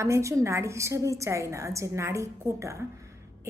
আমি একজন নারী হিসাবেই চাই না যে নারী কোটা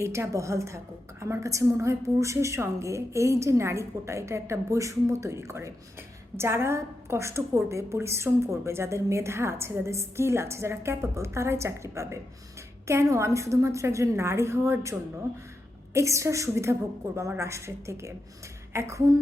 এইটা বহাল থাকুক। আমার কাছে মনে হয় পুরুষের সঙ্গে এই যে নারী কোটা, এটা একটা বৈষম্য তৈরি করে। যারা কষ্ট করবে, পরিশ্রম করবে, যাদের মেধা আছে, যাদের স্কিল আছে, যারা ক্যাপেবল তারাই চাকরি পাবে। কেন? আমি শুধুমাত্র একজন নারী হওয়ার জন্য এক্সট্রা সুবিধা ভোগ করব আমার রাষ্ট্রের থেকে। এখন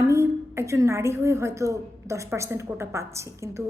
আমি একজন নারী হয়ে হয়তো দশ পার্সেন্ট কোটা পাচ্ছি, কিন্তু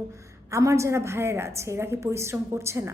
আমার যারা ভাইয়েরা আছে, এরা কি পরিশ্রম করছে না?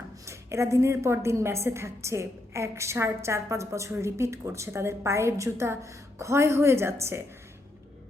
এরা দিনের পর দিন ম্যাসে থাকছে, এক ষাট চার পাঁচ বছর রিপিট করছে, তাদের পায়ের জুতা ক্ষয় হয়ে যাচ্ছে।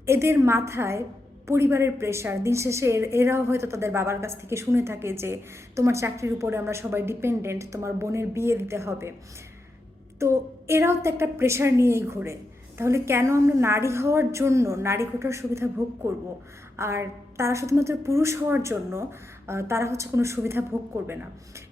এদের মাথায় পরিবারের প্রেশার দিন শেষে এর- এরাও হয়তো তাদের বাবার কাছ থেকে শুনে থাকে যে, তোমার চাকরির উপরে আমরা সবাই ডিপেন্ডেন্ট তোমার বোনের বিয়ে দিতে হবে। তো এরাও তো একটা প্রেশার নিয়েই ঘোরে। তাহলে কেন আমরা নারী হওয়ার জন্য নারী কোটার সুবিধা ভোগ করব? আর তারা শুধুমাত্র পুরুষ হওয়ার জন্য তারা হচ্ছে কোনো সুবিধা ভোগ করবে না।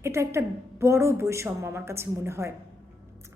এটা একটা বড় বৈষম্য আমার কাছে মনে হয়।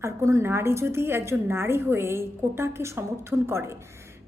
আর কোনো নারী যদি একজন নারী হয়ে এই কোটাকে সমর্থন করে,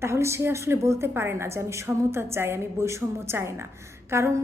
তাহলে সে আসলে বলতে পারে না যে আমি সমতা চাই, আমি বৈষম্য চাই না। কারণ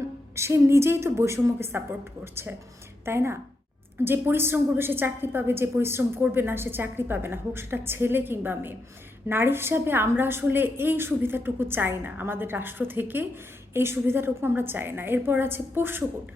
সে নিজেই তো বৈষম্যকে সাপোর্ট করছে, তাই না? যে পরিশ্রম করবে সে চাকরি পাবে, যে পরিশ্রম করবে না সে চাকরি পাবে না, হোক সেটা ছেলে কিংবা মেয়ে। নারী হিসাবে আমরা আসলে এই সুবিধাটুকু চাই না। আমাদের রাষ্ট্র থেকে এই সুবিধাটুকু আমরা চাই না। এরপর আছে পোষ্য কোটা।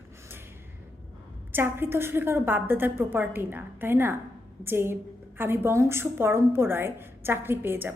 চাকরি তো আসলে কারও বাপদাদার প্রপার্টি না, তাই না? যে আমি বংশ পরম্পরায় চাকরি পেয়ে যাব।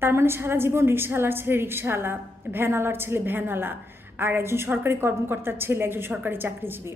তার মানে সারা জীবন রিক্সাওয়ালার ছেলে রিক্সাওয়ালা, ভ্যানওয়ালার ছেলে ভ্যানওয়ালা, আর একজন সরকারি কর্মকর্তার ছেলে একজন সরকারি চাকরিজীবী।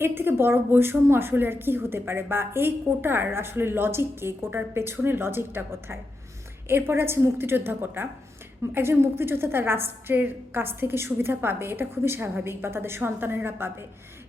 এর থেকে বড় বৈষম্য আসলে আর কি হতে পারে? বা এই কোটার আসলে লজিক কি? কোটার পেছনে লজিকটা কোথায়? এরপর আছে মুক্তিযোদ্ধা কোটা। একজন মুক্তিযোদ্ধা তার রাষ্ট্রের কাছ থেকে সুবিধা পাবে, এটা খুবই স্বাভাবিক, বা তাদের সন্তানেরা পাবে।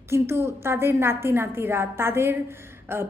কিন্তু তাদের নাতি, নাতিরা, তাদের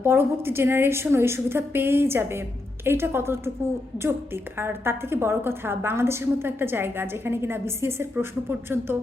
পরবর্তী জেনারেশনও এই সুবিধা পেয়েই যাবে। এইটা কতটুকু যৌক্তিক? আর তার থেকে বড় কথা, বাংলাদেশের মতো একটা জায়গা যেখানে কিনা বিসিএস এর প্রশ্ন পর্যন্ত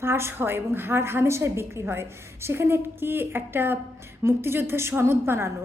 ফাঁস হয় এবং হার হামেশায় বিক্রি হয়। সেখানে কি একটা মুক্তিযোদ্ধার সনদ বানানো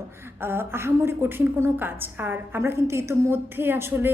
আহামরি কঠিন কোনো কাজ? আর আমরা কিন্তু ইতোমধ্যেই আসলে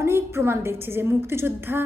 অনেক প্রমাণ দেখছি যে মুক্তিযোদ্ধা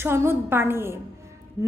সনদ বানিয়ে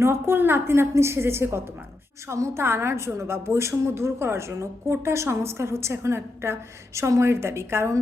নকল নাতি নাতনি সেজেছে কত মানুষ। সমতা আনার জন্য বা বৈষম্য দূর করার জন্য কোটা সংস্কার হচ্ছে এখন একটা সময়ের দাবি। কারণ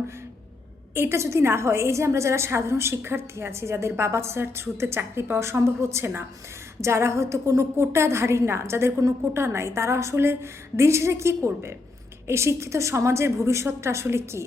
এটা যদি না হয়, এই যে আমরা যারা সাধারণ শিক্ষার্থী আছি, যাদের বাবা চাচার থ্রুতে চাকরি পাওয়া সম্ভব হচ্ছে না, যারা হয়তো কোনো কোটাধারী না, যাদের কোনো কোটা নাই, তারা আসলে দিন শেষে কী করবে? এই শিক্ষিত সমাজের ভবিষ্যৎটা আসলে কি?